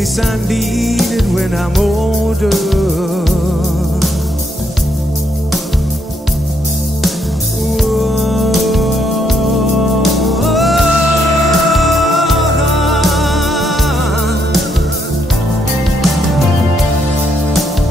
case I need it when I'm older.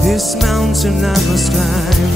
This mountain I must climb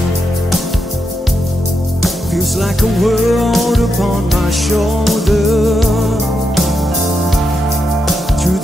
feels like a world upon my shoulders.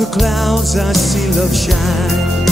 the clouds I see love shine.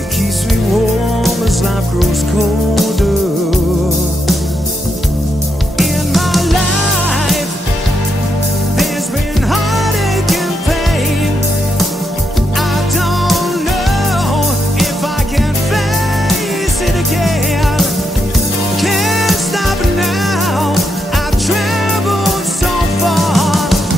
It keeps me warm as life grows colder.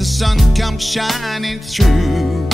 The sun comes shining through.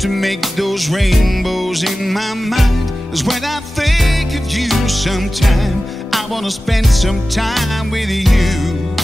To make those rainbows in my mind is when I think of you sometime. I wanna spend some time with you,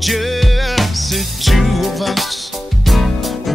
just the two of us.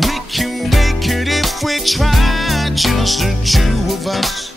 We can make it if we try, just the two of us.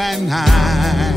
And I.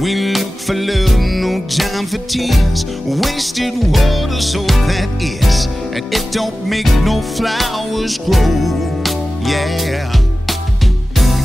We look for love, no time for tears. Wasted water, so that is. And it don't make no flowers grow. Yeah.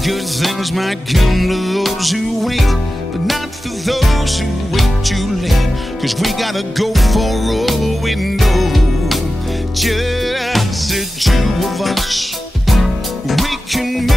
Good things might come to those who wait, but not for those who wait too late. Cause we gotta go for all we know. Just the two of us. We can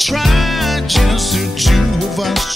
try. Just the two of us.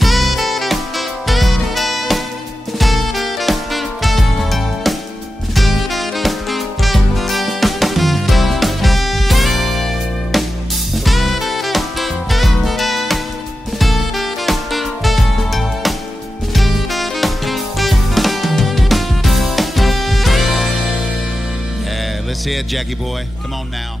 Jackie boy. Come on now.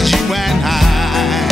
You and I.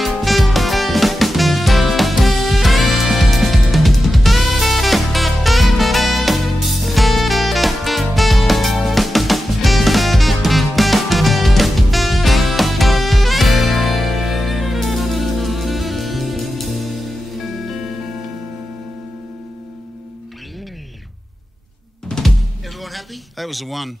was the one.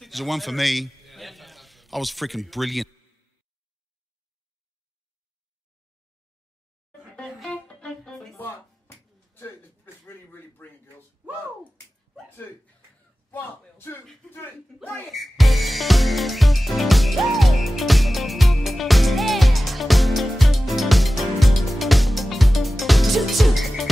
It was the one for me. I was freaking brilliant.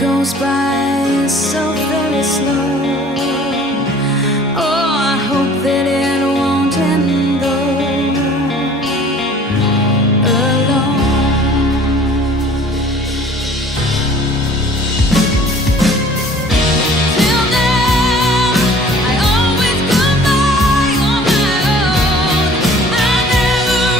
Goes by so very slow.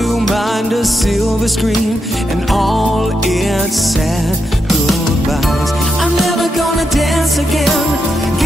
to mind a silver screen and all its sad goodbyes. I'm never gonna dance again.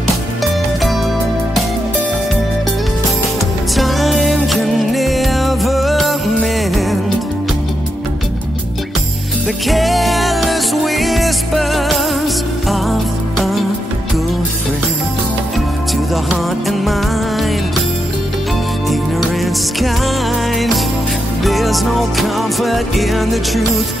truth.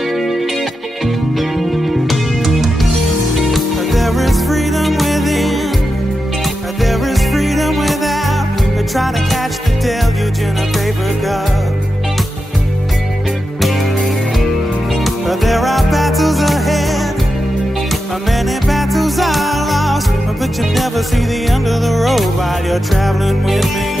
never see the end of the road while you're traveling with me.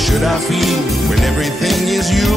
should I feel when everything is you?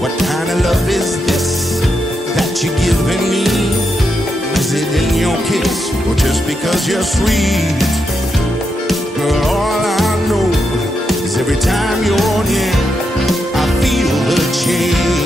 What kind of love is this that you're giving me? Is it in your kiss or just because you're sweet? Girl, all I know is every time you're near, I feel the change.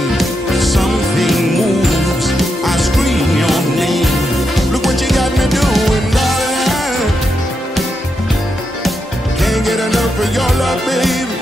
your love, baby.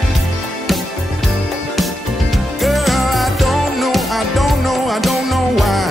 Girl, I don't know, I don't know, I don't know why.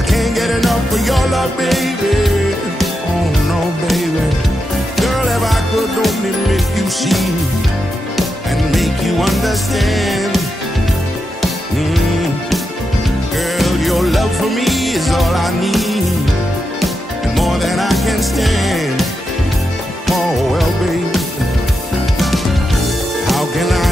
I can't get enough for your love, baby. Oh no, baby. Girl, if I could only make you see and make you understand. Mm. Girl, your love for me is all I need and more than I can stand.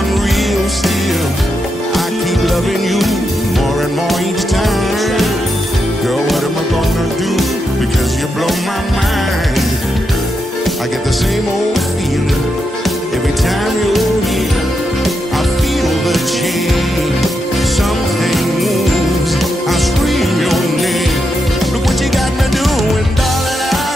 unreal still. I keep loving you more and more each time. Girl, what am I gonna do? Because you blow my mind.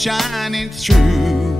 shining through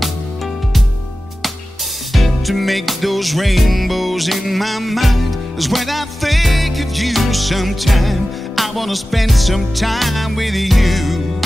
to make those rainbows in my mind is when I think of you sometime. I wanna spend some time with you,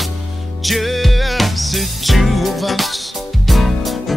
just the two of us.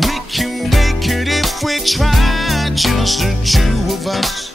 We can make it if we try, just the two of us.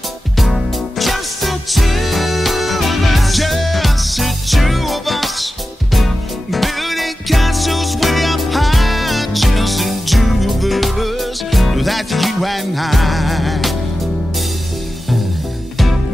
and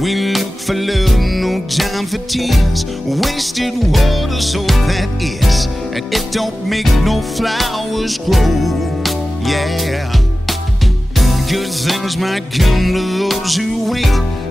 We look for love, no time for tears. Wasted water, so that is. And it don't make no flowers grow. Yeah. Good things might come to those who wait,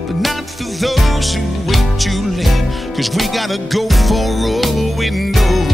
but not for those who wait too late. Cause we gotta go for all we know.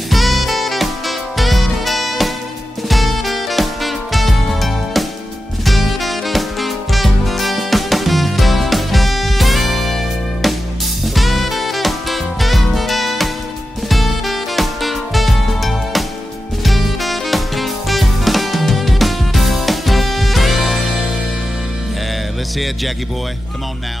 Jackie boy. Come on now.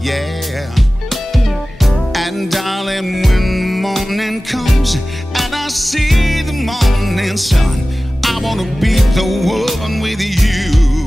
Yeah. And darling, when morning comes and I see the morning sun, I wanna be the one with you.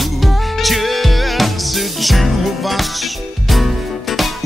Just the two of us.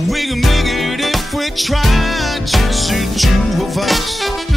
We can make it if we try, just the two of us.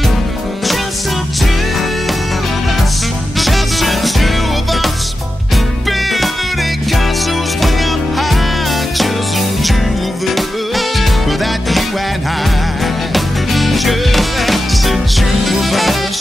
Two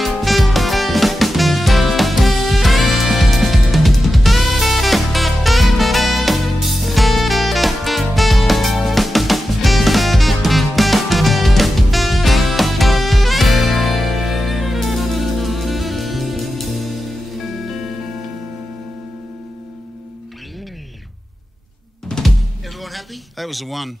one.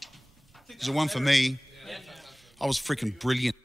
It was the one for me. I was freaking brilliant.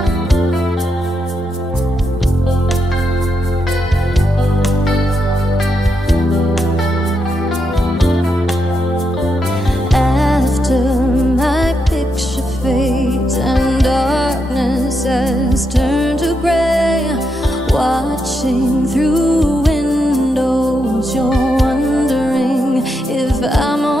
If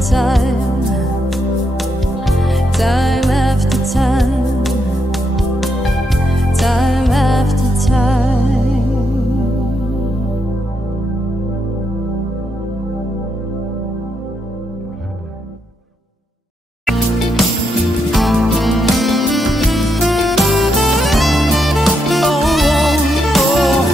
Time